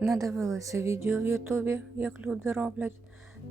Надивилася відео в Ютубі, як люди роблять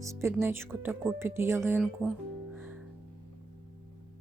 спідничку таку під ялинку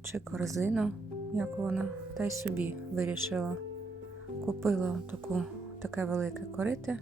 чи корзину, як вона, та й собі вирішила. Купила таку, таке велике корите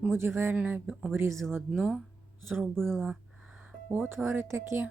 будівельне, обрізала дно, зробила отвори такі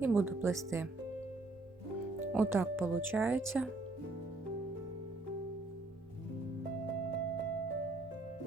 і буду плести. Отак виходить.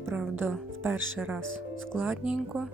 Правда, в перший раз складненько.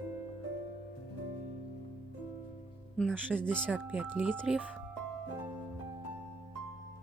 На 65 літрів.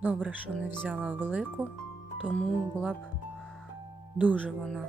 Добре, що не взяла велику, тому була б дуже вона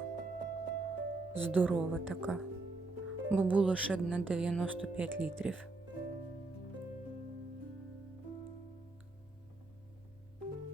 здорова така, бо було ще на 95 літрів.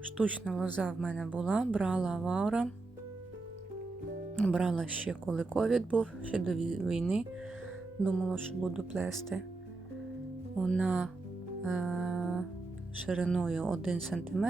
Штучна лоза в мене була, брала Аваура. Брала ще коли ковід був, ще до війни. Думала, що буду плести. Вона е- шириною 1 см,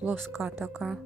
плоска така.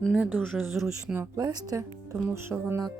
Не дуже зручно плести, тому що вона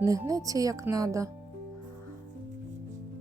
не гнеться як треба.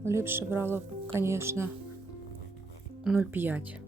Ліпше брало, звісно, 0,5.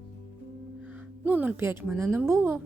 Ну, 0,5 в мене не було.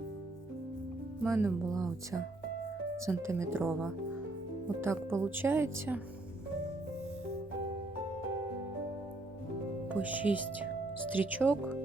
У мене була оця сантиметрова. Отак виходить. По 6 стрічок.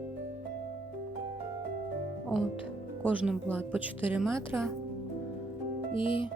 От, кожна була по 4 метра і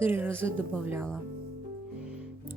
4 рази додавала.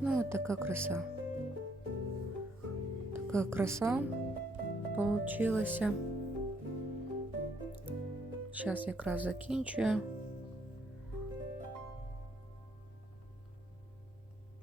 Ну, от така краса. Така краса получилася. Зараз якраз закінчую.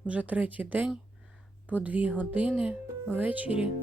Вже третій день по дві години ввечері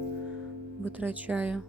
витрачаю.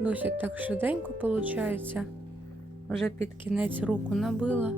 Досить так швиденько виходить. Вже під кінець руку набила.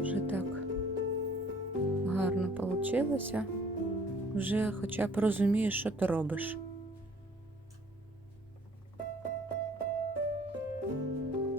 Вже так гарно вийшло. Вже хоча б розумієш, що ти робиш.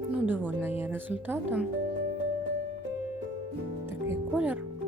Ну, довольна я результатом. Такий колір.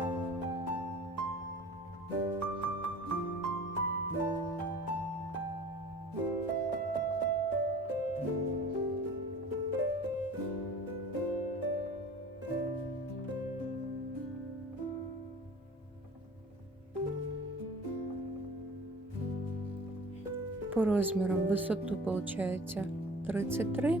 по розмірам висоту виходить 33.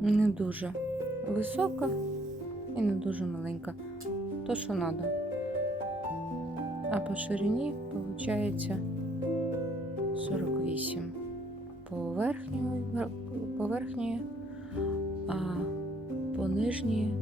Не дуже висока і не дуже маленька. То, що треба. А по ширині виходить 48. Поверхньої, по верхньої, а по нижньої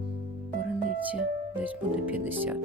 200, десь буде 50.